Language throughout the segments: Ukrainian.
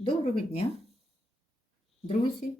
Доброго дня, друзі,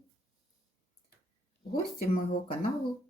гості мого каналу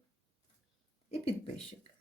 і підписчики.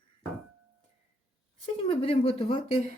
Сьогодні ми будемо готувати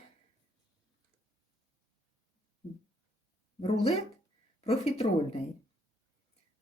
рулет профітрольний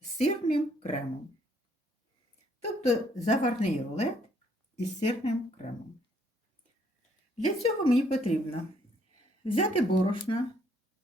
з сирним кремом. Тобто заварний рулет із сирним кремом. Для цього мені потрібно взяти борошна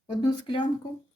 одну склянку,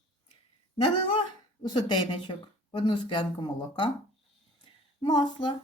налила у сотейничок одну склянку молока, масла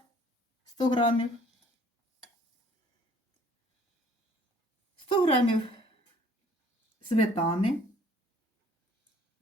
100 грамів, 100 грамів сметани,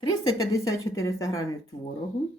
350-400 грамів творогу,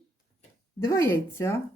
2 яйця,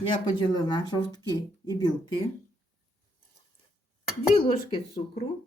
я поділила на жовтки і білки, 2 ложки цукру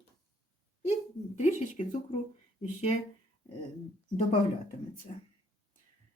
і трішечки цукру ще е, додатиметься.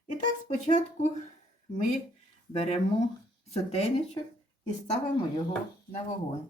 І так спочатку ми беремо сотейничок і ставимо його на вогонь.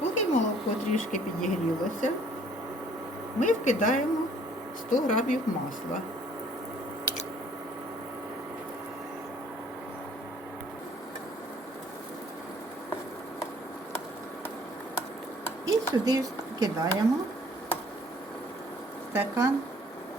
Поки молоко трішки підігрілося, ми вкидаємо 100 грамів масла. І сюди кидаємо стакан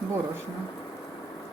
борошна.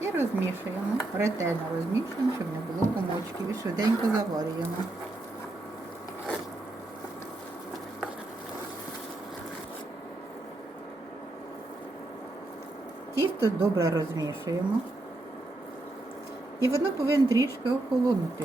І розмішуємо, ретельно розмішуємо, щоб не було комочків. І швиденько заварюємо. Тісто добре розмішуємо. І воно повинно трішки охолонути.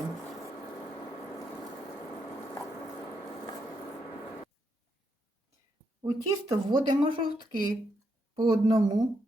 У тісто вводимо жовтки по одному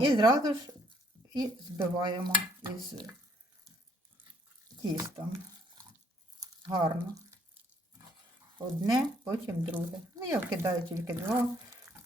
і зразу ж і збиваємо із тістом. Гарно. Одне, потім друге. Ну, я вкидаю тільки два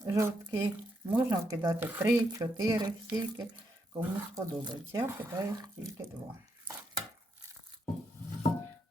жовтки. Можна вкидати три, чотири, стільки, кому сподобається. Я вкидаю тільки два.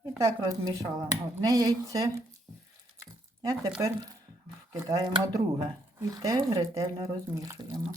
І так розмішала одне яйце. А тепер вкидаємо друге і теж ретельно розмішуємо.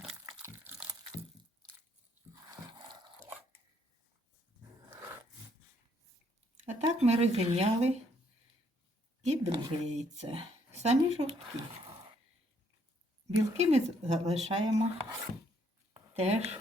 А так ми розім'яли і друге яйце. Самі жовтки. Білки ми залишаємо, теж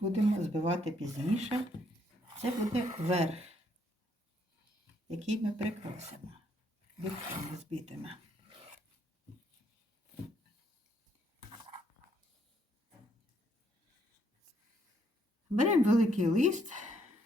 будемо збивати пізніше. Це буде верх, який ми прикрасимо білками збитими. Беремо великий лист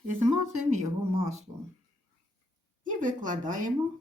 і змазуємо його маслом. І викладаємо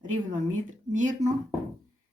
рівномірно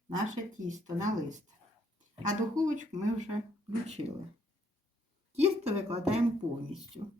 наше тісто на лист. А духовочку ми вже включили. Тісто викладаємо повністю.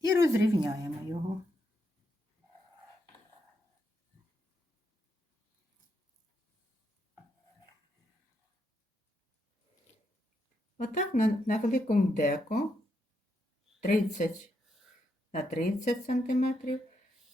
І розрівняємо його. Отак на, на великому деко 30 на 30 сантиметрів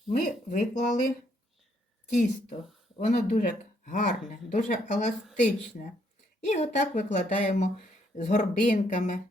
ми виклали тісто. Воно дуже гарне, дуже еластичне. І отак викладаємо з горбинками,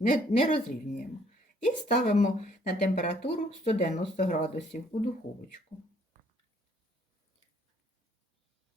не, не розрівнюємо. І ставимо на температуру 190 градусів у духовочку.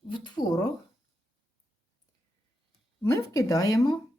В творог ми вкидаємо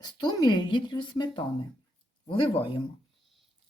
100 мл сметани, вливаємо.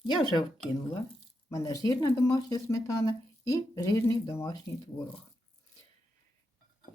Я вже вкинула. У мене жирна домашня сметана і жирний домашній творог.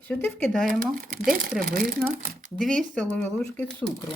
Сюди вкидаємо десь приблизно 2 столові ложки цукру.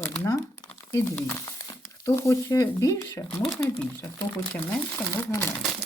Одна і дві. Хто хоче більше, можна більше. Хто хоче менше, можна менше.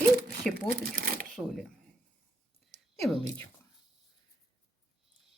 І щепоточку солі. Невеличку.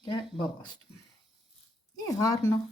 Для баласту. І гарно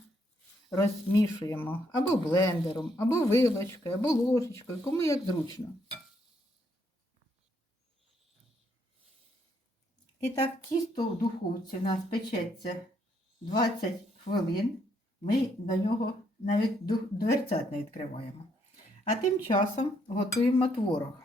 розмішуємо або блендером, або вилочкою, або ложечкою, кому як зручно. І так, тісто в духовці у нас печеться 20 хвилин. Ми до нього навіть дверцят не відкриваємо. А тим часом готуємо творог.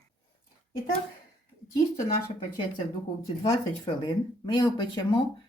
І так, тісто наше печеться в духовці 20 хвилин. Ми його печемо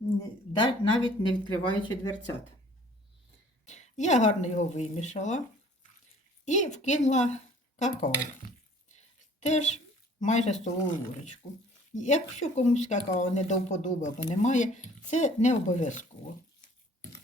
навіть не відкриваючи дверцят. Я гарно його вимішала і вкинула какао. Теж майже столову ложечку. Якщо комусь какао не до вподоби або немає, це не обов'язково.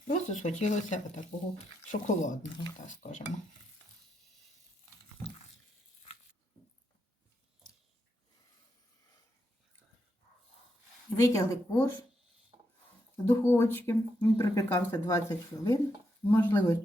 Просто схотілося такого шоколадного, так скажемо. Витягли корж духовочки. Він пропікався 20 хвилин, можливо,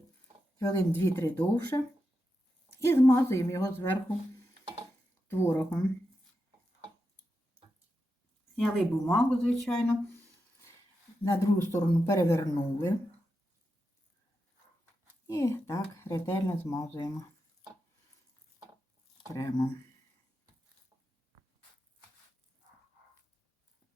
хвилин 2-3 довше. І змазуємо його зверху творогом. Зняли бумагу, звичайно. На другу сторону перевернули. І так ретельно змазуємо кремом.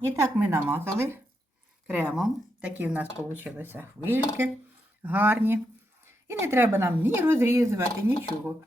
І так ми намазали кремом. Такі в нас вийшли хвильки гарні. І не треба нам ні розрізувати, нічого.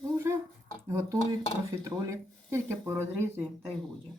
Уже готові профітролі. Тільки порозрізуємо та й годі.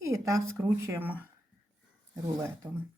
І так скручуємо рулетом.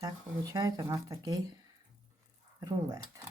Так виходить у нас такий рулет.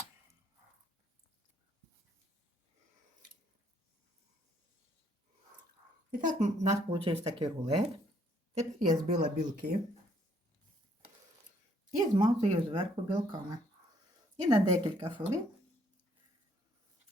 І так у нас вийшов такий рулет. Тепер я збила білки і змазую зверху білками. І на декілька хвилин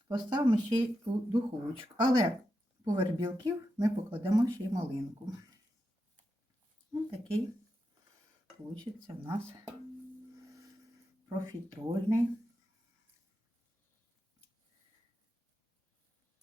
поставимо ще й у духовочку. Але поверх білків ми покладемо ще й малинку. Ось такий получиться у нас профітрольний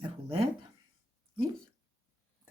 рулет із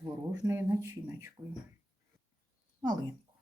творожною начиночкою. Малинку.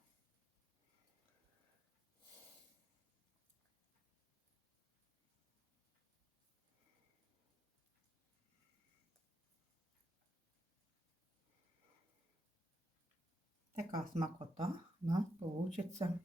Така смакота у нас получится.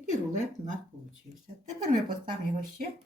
Такий рулет у нас получився. Тепер ми поставимо його ще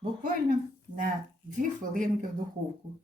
буквально на 2 хвилинки в духовку.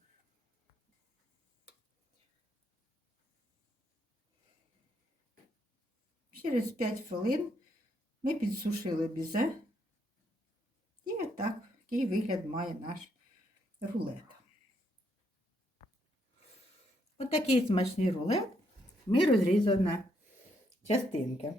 Через 5 хвилин ми підсушили бізе. І так, такий вигляд має наш рулет. Ось такий смачний рулет ми розрізали на частинки.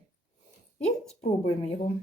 І спробуємо його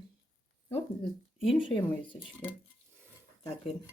от з іншої мисочки. Так він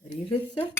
ріжеться.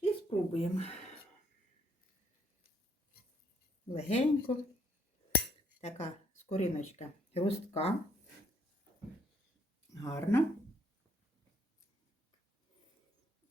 І спробуємо. Легенько. Така скориночка хрустка. Гарно.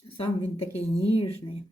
Сам він такий ніжний.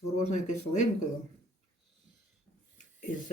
З творожною кислинкою. Із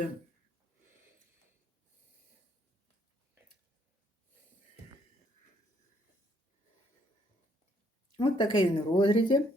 Ось такий він в розрізі.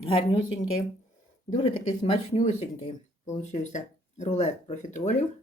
Гарнюсінький. Дуже такий смачнюсінький получився рулет профітролів.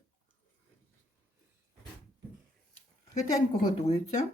Хитенько готується.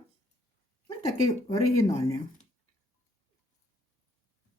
Ось такий оригінальний.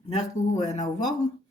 Заслуговує на увагу.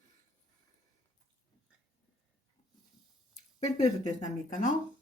Підписуйтесь на мій канал,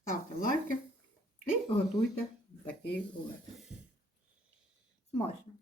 ставте лайки і готуйте такий улет. Смачно.